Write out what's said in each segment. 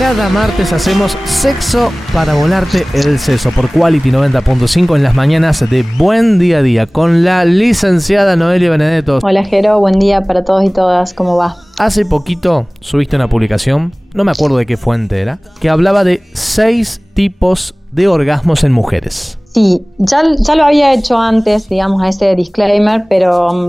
Cada martes hacemos sexo para volarte el seso por Quality 90.5 en las mañanas de Buen Día a Día con la licenciada Noelia Benedetto. Hola Jero, buen día para todos y todas, ¿cómo va? Hace poquito subiste una publicación, no me acuerdo de qué fuente era, que hablaba de seis tipos de orgasmos en mujeres. Sí, ya, ya lo había hecho antes, digamos, a ese disclaimer, pero um,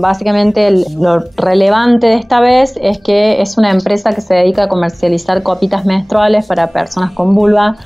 básicamente lo relevante de esta vez es que es una empresa que se dedica a comercializar copitas menstruales para personas con vulva,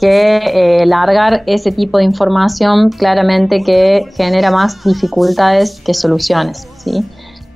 que eh, largar ese tipo de información claramente que genera más dificultades que soluciones, ¿sí?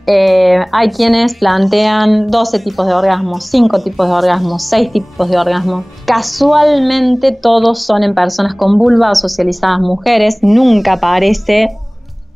Eh, hay quienes plantean 12 tipos de orgasmos, 5 tipos de orgasmos, 6 tipos de orgasmos. Casualmente todos son en personas con vulva o socializadas mujeres. Nunca aparece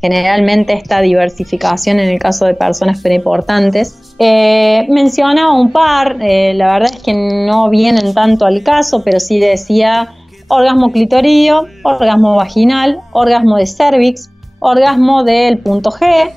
generalmente esta diversificación en el caso de personas periportantes. Eh, menciona un par, eh, la verdad es que no vienen tanto al caso, pero sí decía orgasmo clitorio, orgasmo vaginal, orgasmo de cervix, orgasmo del punto G,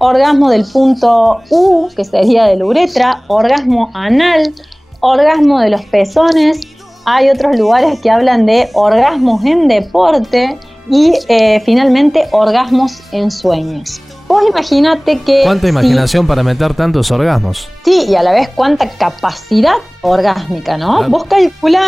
orgasmo del punto U, que sería de la uretra, orgasmo anal, orgasmo de los pezones. Hay otros lugares que hablan de orgasmos en deporte y eh, finalmente orgasmos en sueños. Vos imagínate que... ¿Cuánta imaginación para meter tantos orgasmos? Sí, y a la vez cuánta capacidad orgásmica, ¿no? Vos calculá,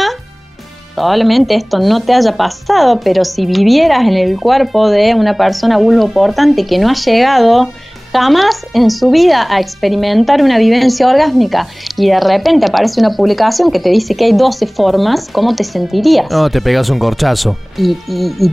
probablemente esto no te haya pasado, pero si vivieras en el cuerpo de una persona vulvoportante que no ha llegado jamás en su vida a experimentar una vivencia orgásmica y de repente aparece una publicación que te dice que hay 12 formas, ¿cómo te sentirías? No, te pegas un corchazo. Y,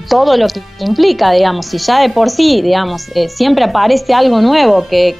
todo lo que implica, digamos, si ya de por sí, digamos, eh, siempre aparece algo nuevo que,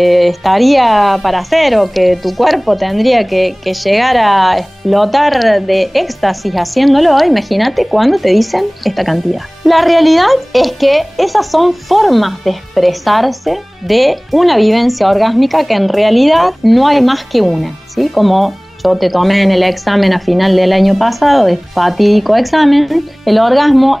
estaría para hacer o que tu cuerpo tendría que, que llegar a explotar de éxtasis haciéndolo, imagínate cuando te dicen esta cantidad. La realidad es que esas son formas de expresarse de una vivencia orgásmica que en realidad no hay más que una, ¿sí? Como yo te tomé en el examen a final del año pasado, es fatídico examen, el orgasmo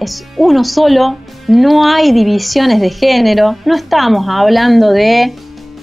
es uno solo, no hay divisiones de género, no estamos hablando de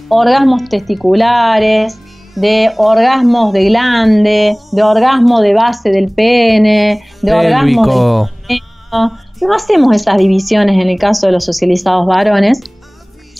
orgasmos testiculares, de orgasmos de glande, de orgasmo de base del pene, de orgasmo de... No hacemos esas divisiones en el caso de los socializados varones,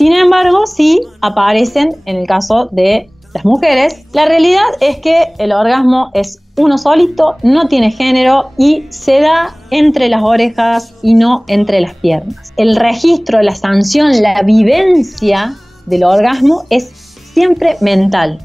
sin embargo, sí aparecen en el caso de las mujeres. La realidad es que el orgasmo es uno solito, no tiene género y se da entre las orejas y no entre las piernas. El registro, la sanción, la vivencia del orgasmo es siempre mental.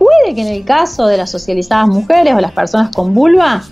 Puede que en el caso de las socializadas mujeres o las personas con vulva,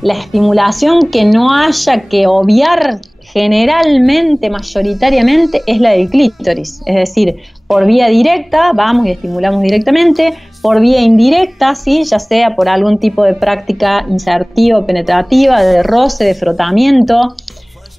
la estimulación que no haya que obviar generalmente, mayoritariamente, es la del clítoris. Es decir, por vía directa vamos y estimulamos directamente, por vía indirecta, ¿sí? ya sea por algún tipo de práctica insertiva o penetrativa, de roce, de frotamiento.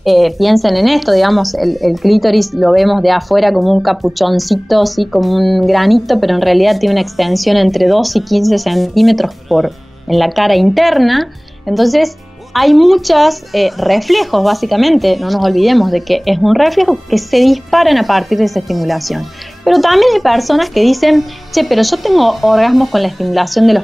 Eh, piensen en esto, digamos, el, clítoris lo vemos de afuera como un capuchoncito, ¿sí? como un granito, pero en realidad tiene una extensión entre 2 y 15 centímetros por, en la cara interna. Entonces, hay muchos eh, reflejos, básicamente, no nos olvidemos de que es un reflejo que se disparan a partir de esa estimulación. Pero también hay personas que dicen, che, pero yo tengo orgasmos con la estimulación de los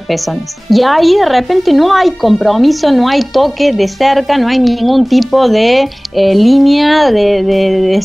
pezones. Y ahí de repente no hay compromiso, no hay toque de cerca, no hay ningún tipo de eh, línea de,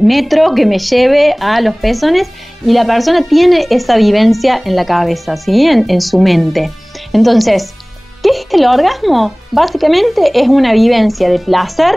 metro que me lleve a los pezones y la persona tiene esa vivencia en la cabeza, ¿sí? en, en su mente. Entonces, ¿Qué es el orgasmo? Básicamente es una vivencia de placer,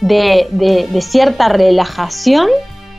de, cierta relajación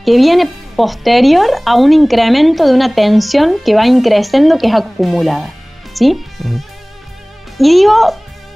que viene posterior a un incremento de una tensión que va increciendo, que es acumulada. ¿sí? Y digo,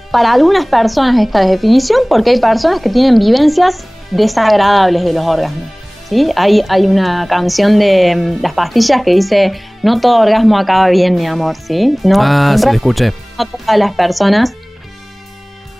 para algunas personas esta definición, porque hay personas que tienen vivencias desagradables de los orgasmos. ¿Sí? Hay, hay una canción de mm, Las Pastillas que dice, no todo orgasmo acaba bien, mi amor, ¿sí? No, ah, se escuché a todas las personas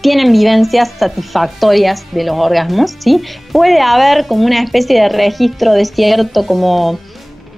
tienen vivencias satisfactorias de los orgasmos, ¿sí? Puede haber como una especie de registro de cierto como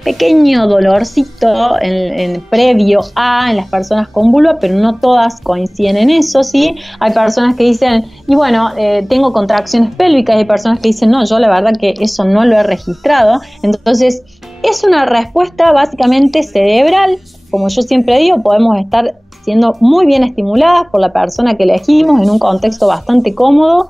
pequeño dolorcito en, previo a en las personas con vulva, pero no todas coinciden en eso, ¿sí? Hay personas que dicen, y bueno, eh, tengo contracciones pélvicas, hay personas que dicen, no, yo la verdad que eso no lo he registrado. Entonces, es una respuesta básicamente cerebral. Como yo siempre digo, podemos estar siendo muy bien estimuladas por la persona que elegimos en un contexto bastante cómodo,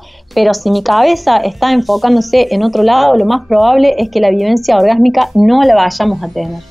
pero si mi cabeza está enfocándose en otro lado, lo más probable es que la vivencia orgásmica no la vayamos a tener.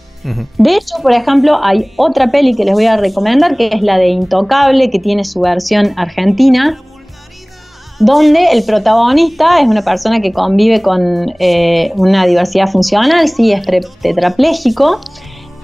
De hecho, por ejemplo, hay otra peli que les voy a recomendar, que es la de Intocable, que tiene su versión argentina, donde el protagonista es una persona que convive con eh, una diversidad funcional, sí, es tetrapléjico,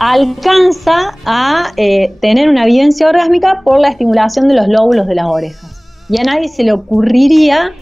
alcanza a eh, tener una vivencia orgásmica por la estimulación de los lóbulos de las orejas. Y a nadie se le ocurriría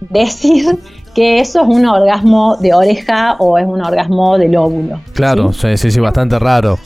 decir que eso es un orgasmo de oreja o es un orgasmo de lóbulo. Claro, sí, sí, sí bastante raro.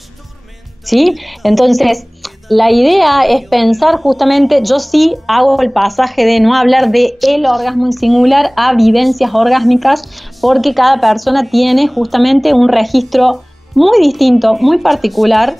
¿Sí? Entonces, la idea es pensar justamente, yo sí hago el pasaje de no hablar de el orgasmo en singular a vivencias orgásmicas, porque cada persona tiene justamente un registro muy distinto, muy particular,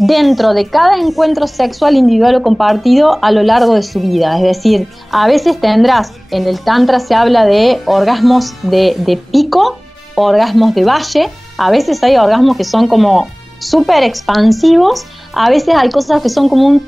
dentro de cada encuentro sexual individual o compartido a lo largo de su vida. Es decir, a veces tendrás, en el Tantra se habla de orgasmos de, pico, orgasmos de valle, a veces hay orgasmos que son como súper expansivos, a veces hay cosas que son como un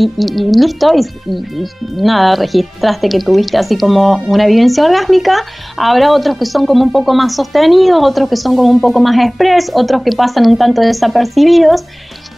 y, listo, y, nada, registraste que tuviste así como una vivencia orgásmica. Habrá otros que son como un poco más sostenidos, otros que son como un poco más express, otros que pasan un tanto desapercibidos.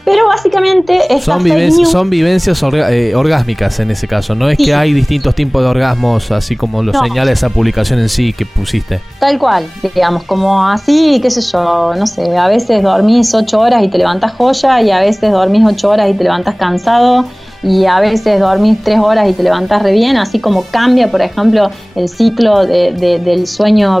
Pero básicamente son, son vivencias eh, orgásmicas en ese caso. No es que hay distintos tipos de orgasmos, así como lo señala esa publicación en sí que pusiste. Tal cual, digamos, como así, qué sé yo, no sé, a veces dormís ocho horas y te levantas joya y a veces dormís ocho horas y te levantas cansado y a veces dormís tres horas y te levantas re bien, así como cambia, por ejemplo, el ciclo del sueño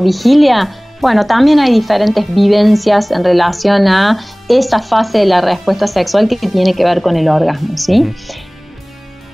vigilia. Bueno, también hay diferentes vivencias en relación a esa fase de la respuesta sexual que tiene que ver con el orgasmo, ¿sí?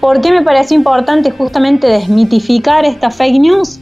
¿Por qué me parece importante justamente desmitificar esta fake news?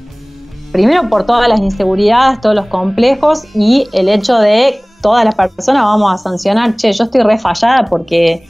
Primero por todas las inseguridades, todos los complejos y el hecho de todas las personas vamos a sancionar, che, yo estoy refallada porque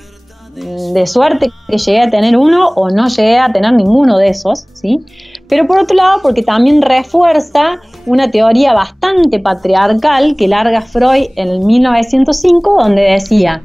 de suerte que llegué a tener uno o no llegué a tener ninguno de esos, ¿sí? Pero por otro lado, porque también refuerza una teoría bastante patriarcal que larga Freud en el 1905, donde decía,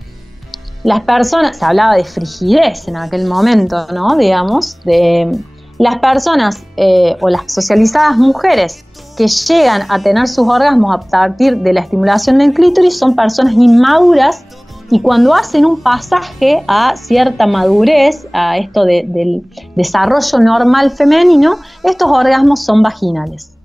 las personas, se hablaba de frigidez en aquel momento, ¿no? Digamos, de las personas eh, o las socializadas mujeres que llegan a tener sus orgasmos a partir de la estimulación del clítoris son personas inmaduras y cuando hacen un pasaje a cierta madurez, a esto del desarrollo normal femenino, estos orgasmos son vaginales.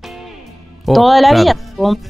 Oh, Toda la vida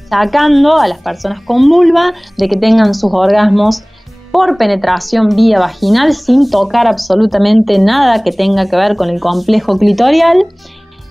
sacando a las personas con vulva de que tengan sus orgasmos por penetración vía vaginal sin tocar absolutamente nada que tenga que ver con el complejo clitorial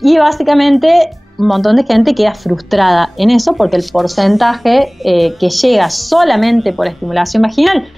y básicamente un montón de gente queda frustrada en eso porque el porcentaje eh, que llega solamente por estimulación vaginal,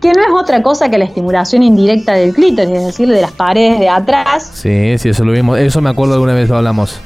que no es otra cosa que la estimulación indirecta del clítoris, es decir, de las paredes de atrás. Sí, sí, eso lo vimos, eso me acuerdo alguna vez lo hablamos.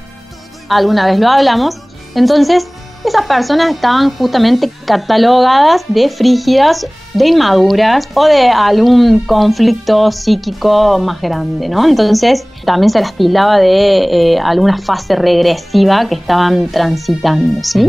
Alguna vez lo hablamos. Entonces, esas personas estaban justamente catalogadas de frígidas, de inmaduras o de algún conflicto psíquico más grande, ¿no? Entonces también se las tildaba de eh, alguna fase regresiva que estaban transitando, ¿sí?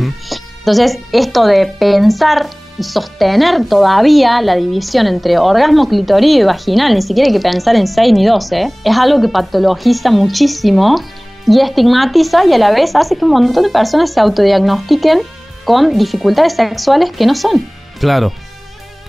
Entonces, esto de pensar y sostener todavía la división entre orgasmo clitorio y vaginal, ni siquiera hay que pensar en 6 ni 12, es algo que patologiza muchísimo y estigmatiza y a la vez hace que un montón de personas se autodiagnostiquen con dificultades sexuales que no son. Claro.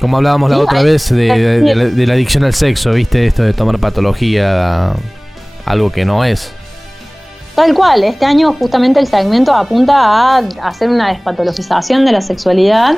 Como hablábamos la otra vez de, la, adicción al sexo, ¿viste? Esto de tomar patología, algo que no es. Tal cual, este año justamente el segmento apunta a hacer una despatologización de la sexualidad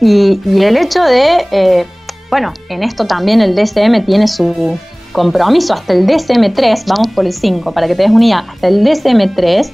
y, el hecho de, eh, bueno, en esto también el DSM tiene su, compromiso hasta el DSM3, vamos por el 5, para que te des una idea, hasta el DSM3,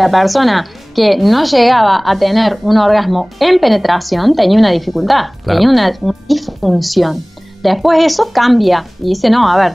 la persona que no llegaba a tener un orgasmo en penetración tenía una dificultad, tenía una, disfunción. Después eso cambia y dice, no, a ver,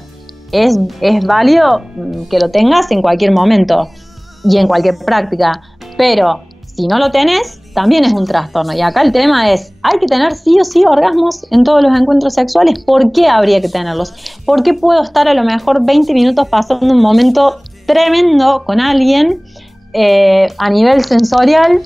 es, es válido mm, que lo tengas en cualquier momento y en cualquier práctica, pero si no lo tenés, también es un trastorno. Y acá el tema es, ¿hay que tener sí o sí orgasmos en todos los encuentros sexuales? ¿Por qué habría que tenerlos? ¿Por qué puedo estar a lo mejor 20 minutos pasando un momento tremendo con alguien eh, a nivel sensorial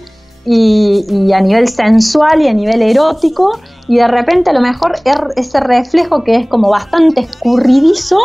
y, a nivel sensual y a nivel erótico y de repente a lo mejor er, ese reflejo que es como bastante escurridizo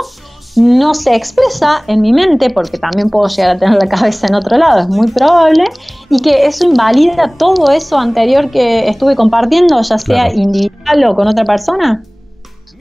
no se expresa en mi mente, porque también puedo llegar a tener la cabeza en otro lado, es muy probable, y que eso invalida todo eso anterior que estuve compartiendo, ya sea individual o con otra persona.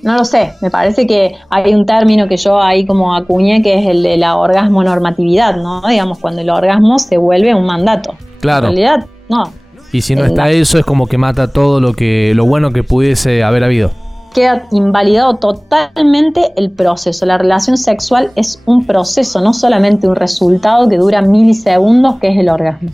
No lo sé, me parece que hay un término que yo ahí como acuñé que es el de la orgasmo normatividad, ¿no? Digamos, cuando el orgasmo se vuelve un mandato. Claro. En realidad, no. Y si no está eso es como que mata todo lo que lo bueno que pudiese haber habido queda invalidado totalmente el proceso. La relación sexual es un proceso, no solamente un resultado que dura milisegundos, que es el orgasmo.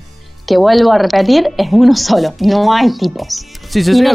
Que vuelvo a repetir, es uno solo, no hay tipos. Si se, llega,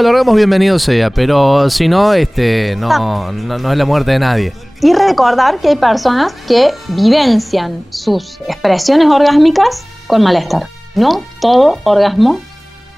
al orgasmo, bienvenido sea, pero si no, este, no, no, es la muerte de nadie. Y recordar que hay personas que vivencian sus expresiones orgásmicas con malestar. No todo orgasmo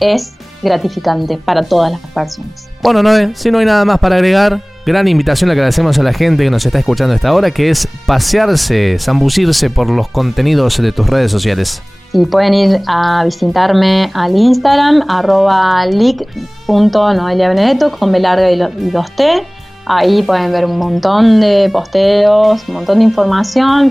es gratificante para todas las personas. Bueno, Noé, si no hay nada más para agregar, gran invitación la que le hacemos a la gente que nos está escuchando a esta hora, que es pasearse, zambullirse por los contenidos de tus redes sociales. Y pueden ir a visitarme al Instagram, arroba leak.noeliabenedetto con B larga y, los T. Ahí pueden ver un montón de posteos, un montón de información,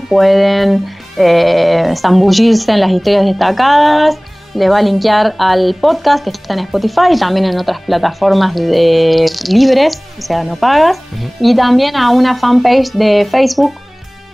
pueden eh, zambullirse en las historias destacadas, les va a linkear al podcast que está en Spotify y también en otras plataformas de libres, o sea, no pagas, y también a una fanpage de Facebook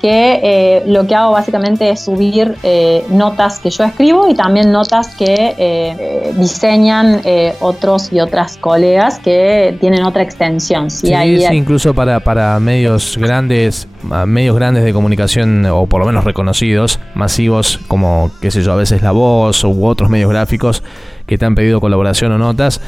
que eh, lo que hago básicamente es subir eh, notas que yo escribo y también notas que eh, diseñan otros y otras colegas que tienen otra extensión. Sí, sí, incluso para, para medios grandes, medios grandes de comunicación o por lo menos reconocidos, masivos como, qué sé yo, a veces La Voz u otros medios gráficos que te han pedido colaboración o notas,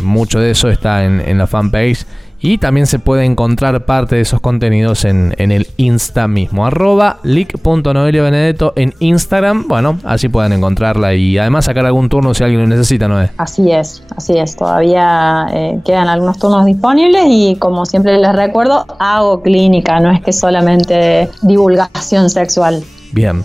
mucho de eso está en, en la fanpage y también se puede encontrar parte de esos contenidos en, el Insta mismo. Arroba leak.noeliobenedetto en Instagram. Bueno, así pueden encontrarla y además sacar algún turno si alguien lo necesita, ¿no es? Así es, así es. Todavía eh, quedan algunos turnos disponibles y como siempre les recuerdo, hago clínica, no es que solamente divulgación sexual. Bien.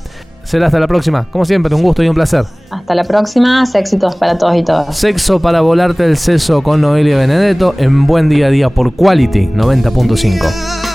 Será hasta la próxima. Como siempre, un gusto y un placer. Hasta la próxima. Éxitos para todos y todas. Sexo para volarte el seso con Noelia Benedetto en Buen Día a Día por Quality 90.5.